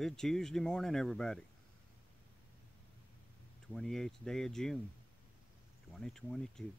Good Tuesday morning, everybody. 28th day of June, 2022.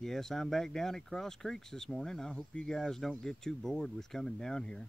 Yes, I'm back down at Cross Creeks this morning. I hope you guys don't get too bored with coming down here.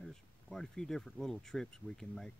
There's quite a few different little trips we can make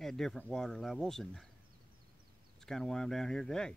at different water levels, and that's kind of why I'm down here today.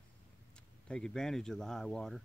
Take advantage of the high water.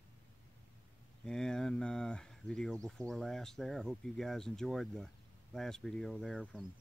And uh, video before last there. I hope you guys enjoyed the last video there from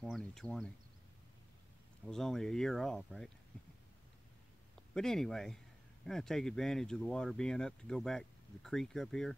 2020. I was only a year off, right? but anyway, I'm going to take advantage of the water being up to go back the creek up here.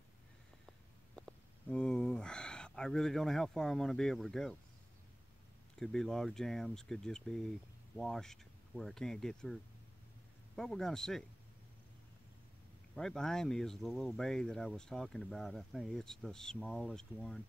Oh, I really don't know how far I'm going to be able to go. Could be log jams, could just be washed where I can't get through. But we're going to see. Right behind me is the little bay that I was talking about. I think it's the smallest one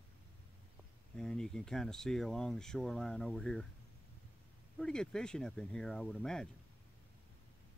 and you can kind of see along the shoreline over here. Pretty good fishing up in here I would imagine.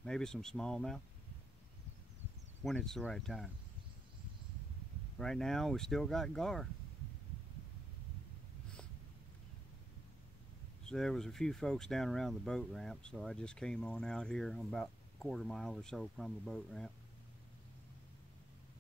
Maybe some smallmouth when it's the right time. Right now we still got gar. So there was a few folks down around the boat ramp so I just came on out here I'm about a quarter mile or so from the boat ramp.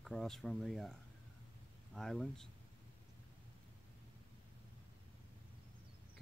Across from the uh, islands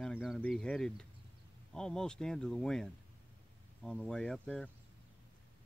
kind of going to be headed almost into the wind on the way up there.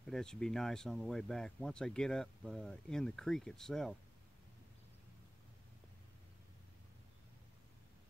But that should be nice on the way back. Once I get up uh, in the creek itself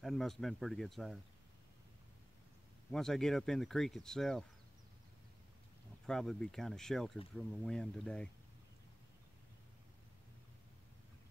that must have been pretty good size. Once I get up in the creek itself I'll probably be kind of sheltered from the wind today.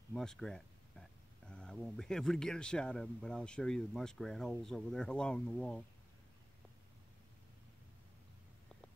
Muskrat I won't be able to get a shot of them, but I'll show you the muskrat holes over there along the wall.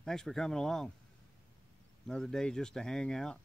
Thanks for coming along. Another day just to hang out.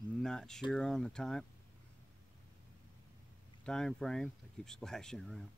Not sure on the time time frame. They keep splashing around.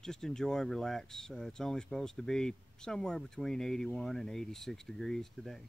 Just enjoy, relax. Uh, it's only supposed to be somewhere between 81 and 86 degrees today.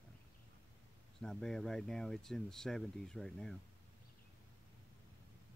So it's not bad right now. It's in the 70s right now.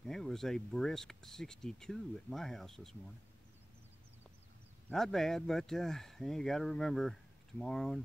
It was a brisk 62 at my house this morning. Not bad, but uh, you got to remember tomorrow and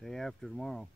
day after tomorrow.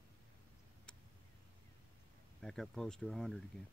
Back up close to 100 again.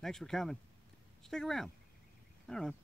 Thanks for coming. Stick around. I don't know.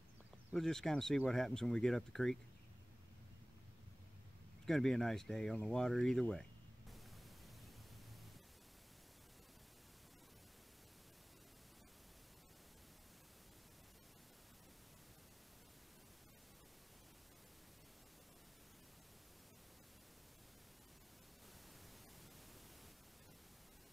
We'll just kind of see what happens when we get up the creek. It's going to be a nice day on the water either way.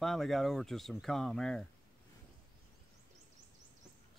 Finally got over to some calm air.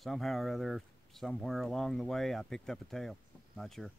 Somehow or other, somewhere along the way, I picked up a tail. Not sure.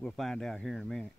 We'll find out here in a minute.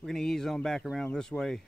We're going to ease on back around this way.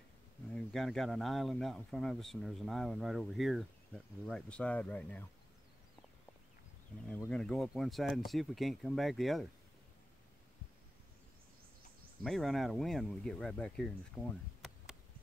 We've kind of got an island out in front of us, and there's an island right over here that we're right beside right now. And we're going to go up one side and see if we can't come back the other. May run out of wind when we get right back here in this corner.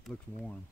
Looks warm.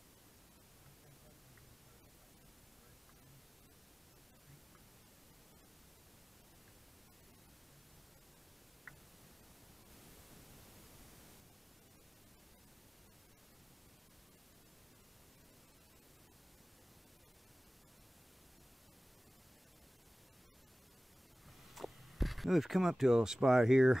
We've come up to a spot here.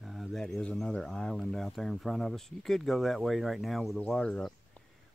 Uh, that is another island out there in front of us. You could go that way right now with the water up,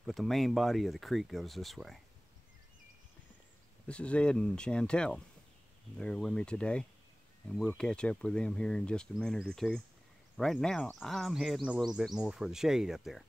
but the main body of the creek goes this way. This is Ed and Chantelle. They're with me today, and we'll catch up with them here in just a minute or two. Right now, I'm heading a little bit more for the shade up there.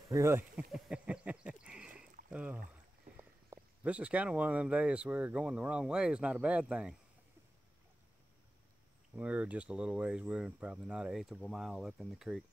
Really. oh. This is kind of one of them days where going the wrong way is not a bad thing. We're just a little ways. We're probably not an eighth of a mile up in the creek.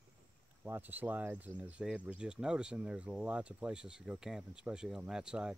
Lots of slides, and as Ed was just noticing, there's lots of places to go camping, especially on that side.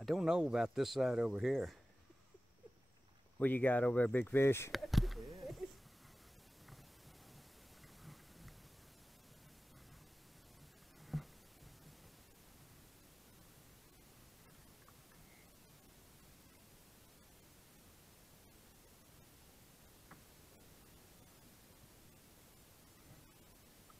I don't know about this side over here. What you got over there, big fish?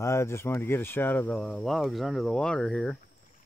I just wanted to get a shot of the logs under the water here.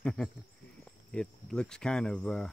it looks kind of uh,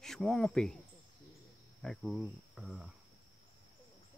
swampy. Back, uh,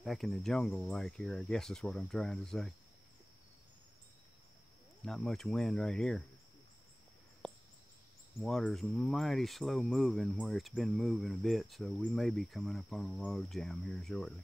back in the jungle like here, I guess is what I'm trying to say. Not much wind right here. Water's mighty slow moving where it's been moving a bit, so we may be coming up on a log jam here shortly.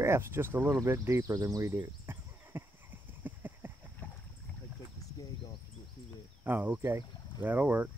Draft's just a little bit deeper than we do. oh, okay. That'll work.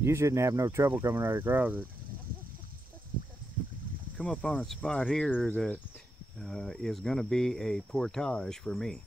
You shouldn't have no trouble coming right across it. Come up on a spot here that uh, is going to be a portage for me.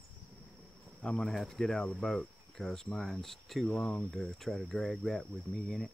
I'm going to have to get out of the boat because mine's too long to try to drag that with me in it.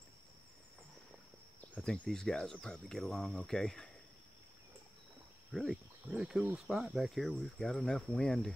I think these guys will probably get along okay. Really, really cool spot back here. We've got enough wind to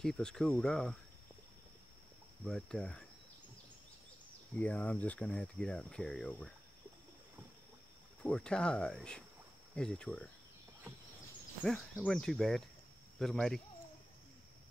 keep us cooled off. But, uh, yeah, I'm just going to have to get out and carry over. Portage, as it were. Well, it wasn't too bad. Little muddy.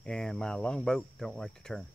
And my longboat don't like to turn.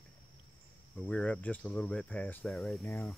But we're up just a little bit past that right now.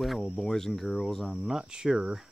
Well, boys and girls, I'm not sure.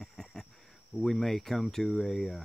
we may come to a uh,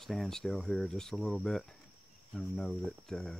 standstill here just a little bit. I don't know that uh,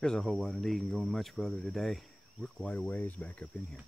there's a whole lot of need in going much further today. We're quite a ways back up in here.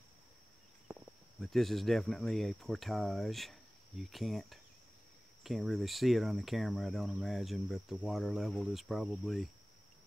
But this is definitely a portage. You can't can't really see it on the camera, I don't imagine, but the water level is probably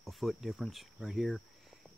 a foot difference right here.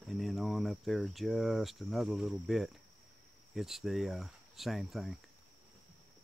And then on up there just another little bit, it's the uh, same thing.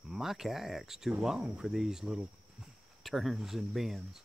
My kayak's too long for these little turns and bends.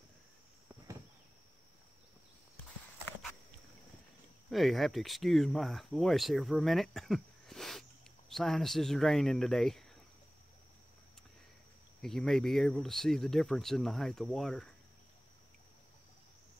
Well, you have to excuse my voice here for a minute. Sinus is draining today. You may be able to see the difference in the height of water.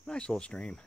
Nice little stream.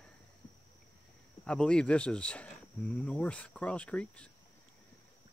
I believe this is North Cross Creeks.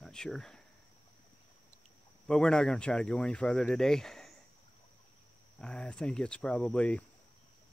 Not sure. But we're not going to try to go any further today. I think it's probably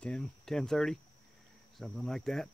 10, 10.30, something like that.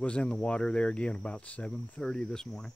Was in the water there again about 7.30 this morning.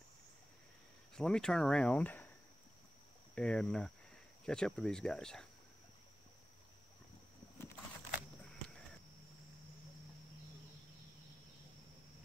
So let me turn around and uh, catch up with these guys.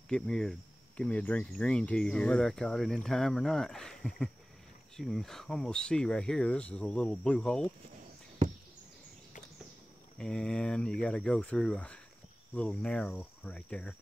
Get me a give me a drink of green tea here. Whether I caught it in time or not. As you can almost see right here, this is a little blue hole. And you got to go through a little narrow right there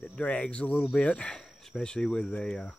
that drags a little bit, especially with a uh,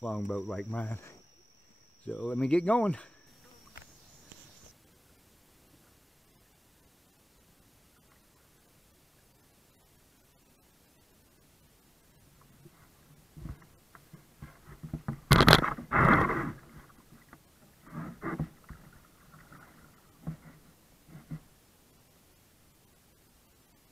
longboat like mine. So let me get going.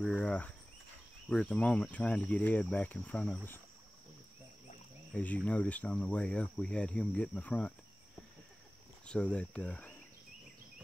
We're uh, we're at the moment trying to get Ed back in front of us. As you noticed on the way up, we had him get in the front so that uh,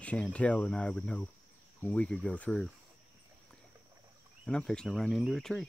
Chantelle and I would know when we could go through. And I'm fixing to run into a tree.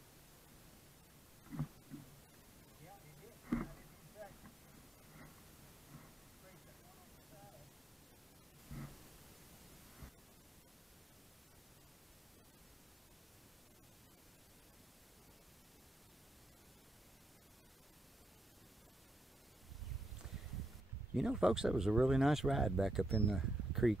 You know, folks, that was a really nice ride back up in the creek.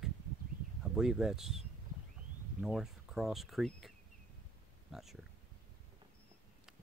I believe that's North Cross Creek. Not sure.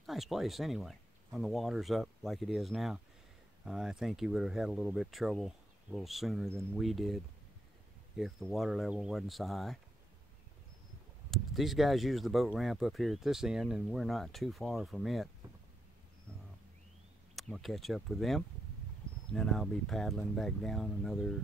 Nice place anyway. When the water's up like it is now, uh, I think you would have had a little bit of trouble a little sooner than we did if the water level wasn't so high. These guys use the boat ramp up here at this end and we're not too far from it. Uh, I'm going to catch up with them. And then I'll be paddling back down another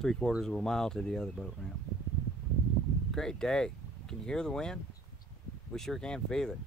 three quarters of a mile to the other boat ramp. Great day. Can you hear the wind? We sure can feel it.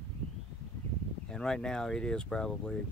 And right now it is probably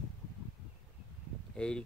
80,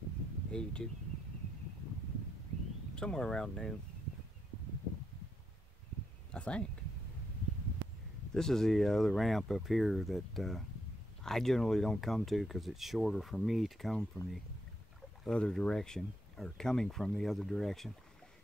82. Somewhere around noon. I think. This is the other ramp up here that uh, I generally don't come to because it's shorter for me to come from the other direction, or coming from the other direction.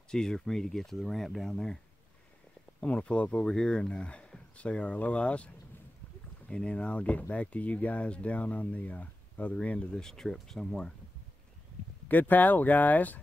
It's easier for me to get to the ramp down there. I'm going to pull up over here and uh, say our alohas, and then I'll get back to you guys down on the uh, other end of this trip somewhere. Good paddle, guys.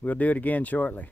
We'll do it again shortly.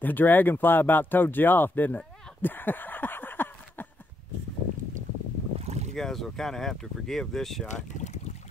The dragonfly about towed you off, didn't it? guys will kind of have to forgive this shot.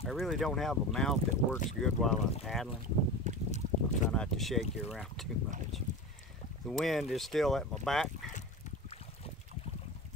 I really don't have a mount that works good while I'm paddling. I'll try not to shake you around too much. The wind is still at my back.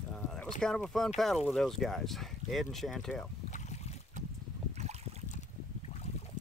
Uh, that was kind of a fun paddle with those guys, Ed and Chantelle.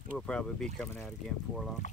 We'll probably be coming out again before long.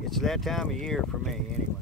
It's that time of year for me anyway.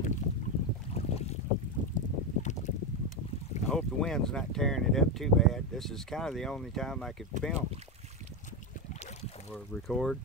I hope the wind's not tearing it up too bad. This is kind of the only time I could film or record.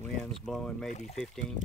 Wind's blowing maybe 15.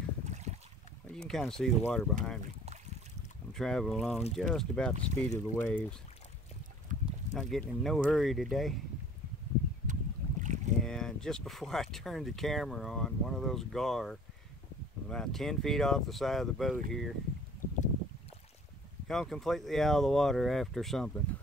You can kind of see the water behind me. I'm traveling along just about the speed of the waves. Not getting in no hurry today. And just before I turned the camera on, one of those gar, about 10 feet off the side of the boat here, come completely out of the water after something.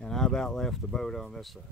And I about left the boat on this side.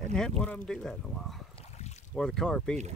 Hadn't had one of them do that in a while. Or the carp either.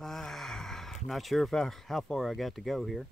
Ah, not sure if I, how far I got to go here.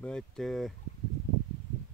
But uh,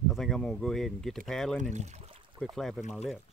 I think I'm going to go ahead and get to paddling and quit flapping my lips.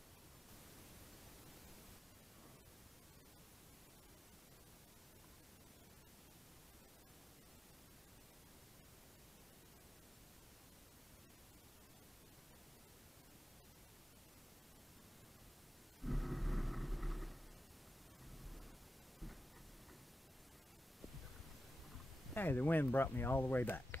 Hey, the wind brought me all the way back.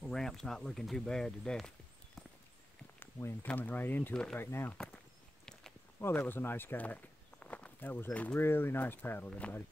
The ramp's not looking too bad today. Wind coming right into it right now. Well, that was a nice kayak. That was a really nice paddle, everybody.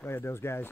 Glad those guys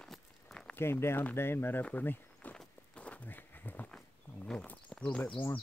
came down today and met up with me. a, little, a little bit warm.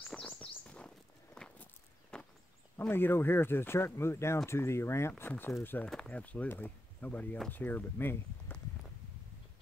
I'm going to get over here to the truck, move it down to the ramp since there's uh, absolutely nobody else here but me.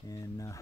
And uh,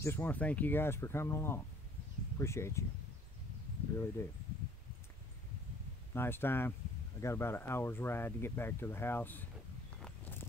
just want to thank you guys for coming along. Appreciate you. Really do. Nice time. I got about an hour's ride to get back to the house.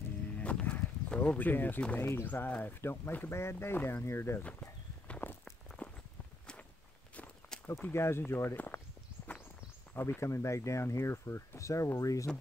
And so overcast to 85. Don't make a bad day down here, does it? Hope you guys enjoyed it. I'll be coming back down here for several reasons.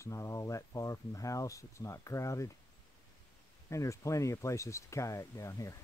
It's not all that far from the house. It's not crowded. And there's plenty of places to kayak down here.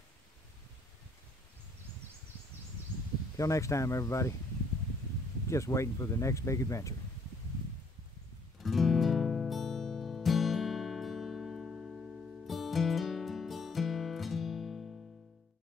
Till next time, everybody. Just waiting for the next big adventure.